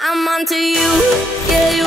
I'm onto you, yeah you.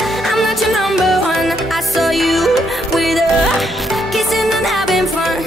I'm not your number one. I saw you with her kissing and having fun.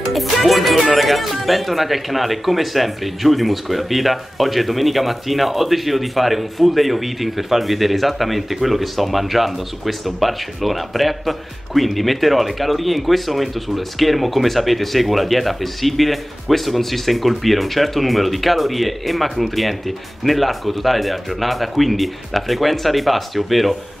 If you're Buongiorno ragazzi, bentornati al canale, come sempre Giù di Muscolo e Vita. Oggi è domenica mattina, ho deciso di fare un full day of eating per farvi vedere esattamente quello che sto mangiando su questo Barcellona Prep. Quindi metterò le calorie in questo momento sullo schermo, come sapete seguo la dieta flessibile. Questo consiste in colpire un certo numero di calorie e macronutrienti nell'arco totale della giornata. Quindi la frequenza dei pasti, ovvero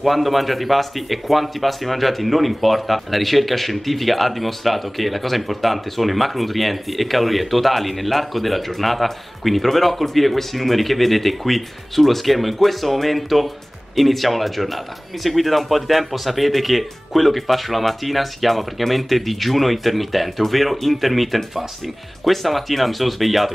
quando mangiate i pasti e quanti pasti mangiati non importa, la ricerca scientifica ha dimostrato che la cosa importante sono i macronutrienti e calorie totali nell'arco della giornata, quindi proverò a colpire questi numeri che vedete qui sullo schermo in questo momento iniziamo la giornata. Mi seguite da un po' di tempo, sapete che quello che faccio la mattina si chiama praticamente digiuno intermittente, ovvero intermittent fasting. Questa mattina mi sono svegliato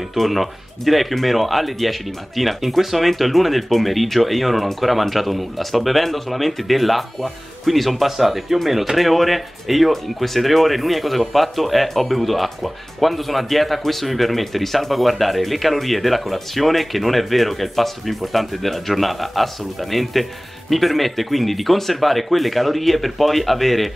intorno, direi più o meno alle 10 di mattina. In questo momento è l'una del pomeriggio e io non ho ancora mangiato nulla. Sto bevendo solamente dell'acqua quindi sono passate più o meno 3 ore e io in queste 3 ore l'unica cosa che ho fatto è ho bevuto acqua. Quando sono a dieta questo mi permette di salvaguardare le calorie della colazione, che non è vero che è il pasto più importante della giornata, assolutamente, mi permette quindi di conservare quelle calorie per poi avere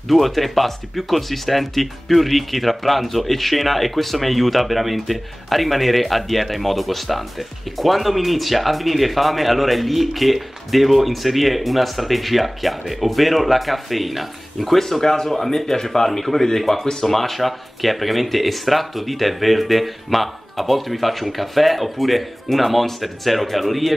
due o tre pasti più consistenti, più ricchi tra pranzo e cena e questo mi aiuta veramente a rimanere a dieta in modo costante. E quando mi inizia a venire fame allora è lì che devo inserire una strategia chiave, ovvero la caffeina. In questo caso a me piace farmi, come vedete qua, questo matcha che è praticamente estratto di tè verde, ma a volte mi faccio un caffè oppure una Monster zero calorie,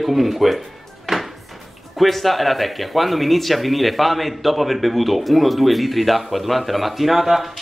comunque questa è la tecnica, quando mi inizia a venire fame, dopo aver bevuto 1-2 litri d'acqua durante la mattinata,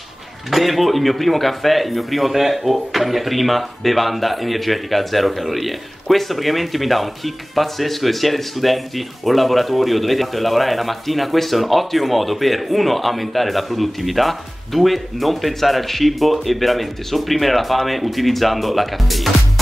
bevo il mio primo caffè, il mio primo tè o la mia prima bevanda energetica a zero calorie. Questo praticamente mi dà un kick pazzesco se siete studenti o lavoratori o dovete lavorare la mattina, questo è un ottimo modo per uno aumentare la produttività, due non pensare al cibo e veramente sopprimere la fame utilizzando la caffeina.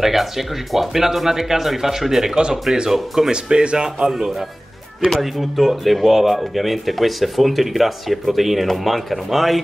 Ragazzi, eccoci qua. Appena tornati a casa vi faccio vedere cosa ho preso come spesa. Allora, prima di tutto le uova, ovviamente queste fonti di grassi e proteine non mancano mai.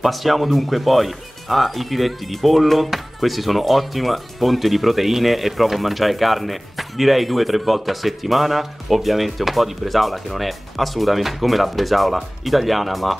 Passiamo dunque poi ai filetti di pollo. Questi sono ottima fonte di proteine e provo a mangiare carne direi due o tre volte a settimana. Ovviamente un po' di bresaola che non è assolutamente come la bresaola italiana, ma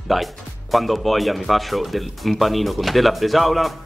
dai, quando ho voglia mi faccio del, un panino con della bresaola.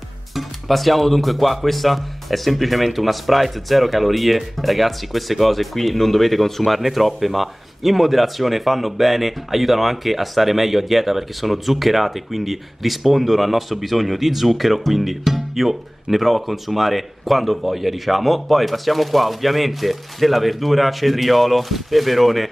Passiamo dunque qua, questa è semplicemente una Sprite, zero calorie, ragazzi queste cose qui non dovete consumarne troppe ma in moderazione fanno bene, aiutano anche a stare meglio a dieta perché sono zuccherate quindi rispondono al nostro bisogno di zucchero quindi io ne provo a consumare quando voglia diciamo. Poi passiamo qua ovviamente della verdura, cetriolo, peperone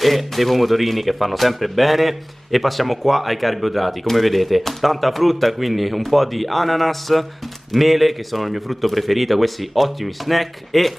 e dei pomodorini che fanno sempre bene. E passiamo qua ai carboidrati. Come vedete tanta frutta quindi un po' di ananas mele che sono il mio frutto preferito questi ottimi snack e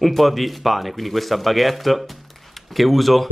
un po' di pane quindi questa baguette che uso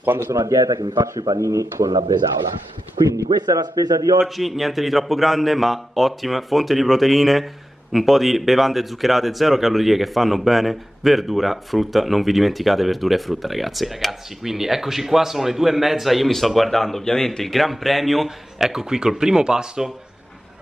quando sono a dieta che mi faccio i panini con la bresaola. Quindi questa è la spesa di oggi niente di troppo grande ma ottima fonte di proteine un po' di bevande zuccherate, zero calorie che fanno bene, verdura, frutta, non vi dimenticate verdura e frutta ragazzi. Ragazzi, quindi eccoci qua, sono le due e mezza, io mi sto guardando ovviamente il Gran Premio, ecco qui col primo pasto,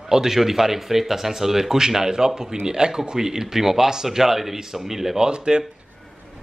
ho deciso di fare in fretta senza dover cucinare troppo, quindi ecco qui il primo pasto, già l'avete visto mille volte.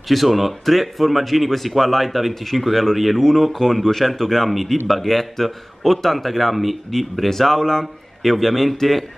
Ci sono tre formaggini, questi qua light da 25 calorie l'uno, con 200 grammi di baguette, 80 grammi di bresaola e ovviamente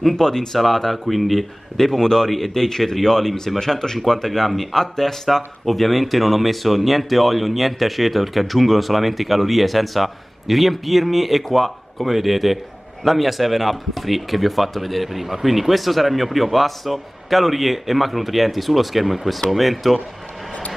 un po' di insalata, quindi dei pomodori e dei cetrioli, mi sembra 150 grammi a testa, ovviamente non ho messo niente olio, niente aceto perché aggiungono solamente calorie senza riempirmi e qua, come vedete, la mia 7up free che vi ho fatto vedere prima. Quindi questo sarà il mio primo pasto, calorie e macronutrienti sullo schermo in questo momento.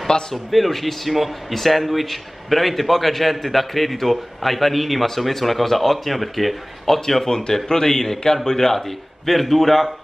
Passo velocissimo, i sandwich, veramente poca gente dà credito ai panini ma secondo me sono una cosa ottima perché ottima fonte proteine, carboidrati, verdura,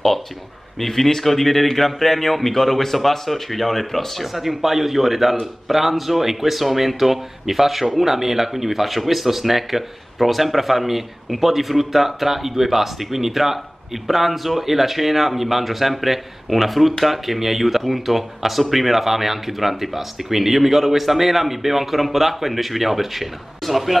ottimo. Mi finisco di vedere il Gran Premio, mi godo questo passo, ci vediamo nel prossimo. Passati un paio di ore dal pranzo e in questo momento mi faccio una mela, quindi mi faccio questo snack. Provo sempre a farmi un po' di frutta tra i due pasti, quindi tra il pranzo e la cena mi mangio sempre una frutta che mi aiuta appunto a sopprimere la fame anche durante i pasti. Quindi io mi godo questa mela, mi bevo ancora un po' d'acqua e noi ci vediamo per cena. Sono appena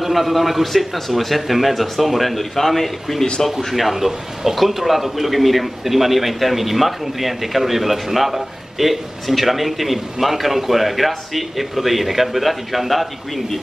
tornato da una corsetta, sono le sette e mezza, sto morendo di fame e quindi sto cucinando. Ho controllato quello che mi rimaneva in termini di macronutrienti e calorie per la giornata e sinceramente mi mancano ancora grassi e proteine, carboidrati già andati quindi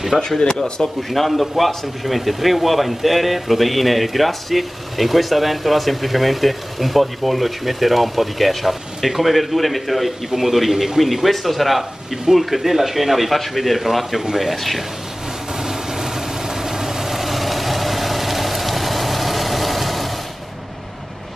vi faccio vedere cosa sto cucinando qua semplicemente tre uova intere proteine e grassi e in questa ventola semplicemente un po' di pollo e ci metterò un po' di ketchup. E come verdure metterò i, i pomodorini. Quindi questo sarà il bulk della cena vi faccio vedere fra un attimo come esce.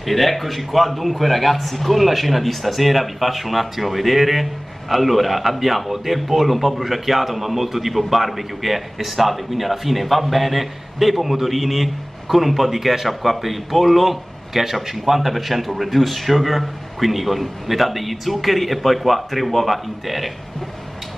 Ed eccoci qua dunque ragazzi con la cena di stasera vi faccio un attimo vedere allora abbiamo del pollo un po' bruciacchiato ma molto tipo barbecue che è estate quindi alla fine va bene. Dei pomodorini con un po' di ketchup qua per il pollo ketchup 50% reduced sugar quindi con metà degli zuccheri e poi qua tre uova intere.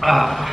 Ah,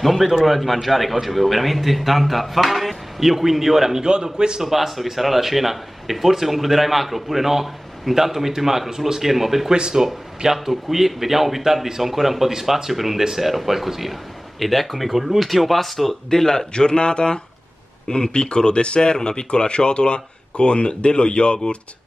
non vedo l'ora di mangiare che oggi avevo veramente tanta fame. Io quindi ora mi godo questo pasto che sarà la cena e forse concluderà i macro oppure no Intanto metto i macro sullo schermo per questo piatto qui Vediamo più tardi se ho ancora un po' di spazio per un dessert o qualcosina. Ed eccomi con l'ultimo pasto della giornata Un piccolo dessert, una piccola ciotola con dello yogurt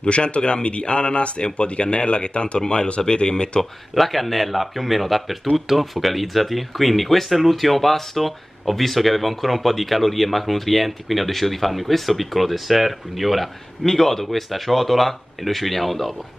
200 grammi di ananas e un po' di cannella che tanto ormai lo sapete che metto la cannella più o meno dappertutto, focalizzati. Quindi questo è l'ultimo pasto ho visto che avevo ancora un po' di calorie e macronutrienti quindi ho deciso di farmi questo piccolo dessert quindi ora mi godo questa ciotola e noi ci vediamo dopo.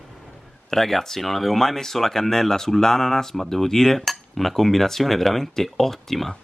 Ragazzi non avevo mai messo la cannella sull'ananas ma devo dire una combinazione veramente ottima.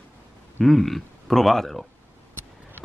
Mmm provatelo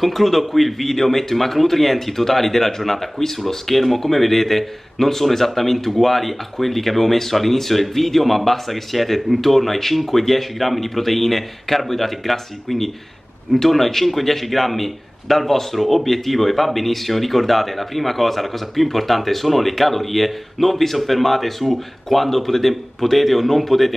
Concludo qui il video, metto i macronutrienti totali della giornata qui sullo schermo, come vedete non sono esattamente uguali a quelli che avevo messo all'inizio del video, ma basta che siete intorno ai 5-10 grammi di proteine, carboidrati e grassi, quindi intorno ai 5-10 grammi dal vostro obiettivo e va benissimo. Ricordate la prima cosa, la cosa più importante sono le calorie. Non vi soffermate su quando potete, potete o non potete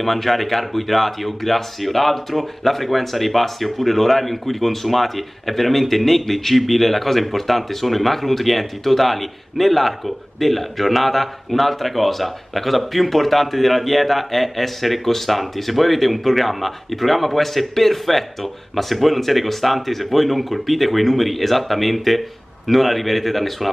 mangiare carboidrati o grassi o altro la frequenza dei pasti oppure l'orario in cui li consumati è veramente negliggibile la cosa importante sono i macronutrienti totali nell'arco della giornata. Un'altra cosa, la cosa più importante della dieta è essere costanti. Se voi avete un programma, il programma può essere perfetto ma se voi non siete costanti, se voi non colpite quei numeri esattamente non arriverete da nessuna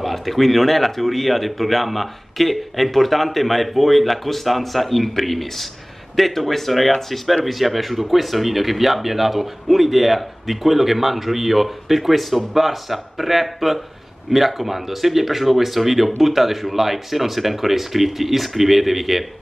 parte. Quindi non è la teoria del programma che è importante ma è voi la costanza in primis. Detto questo ragazzi spero vi sia piaciuto questo video che vi abbia dato un'idea di quello che mangio io per questo Barça Prep. Mi raccomando se vi è piaciuto questo video buttateci un like se non siete ancora iscritti iscrivetevi che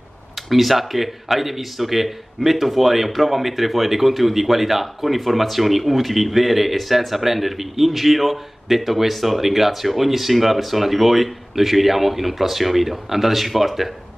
mi sa che avete visto che metto fuori o provo a mettere fuori dei contenuti di qualità con informazioni utili, vere e senza prendervi in giro. Detto questo ringrazio ogni singola persona di voi. Noi ci vediamo in un prossimo video. Andateci forte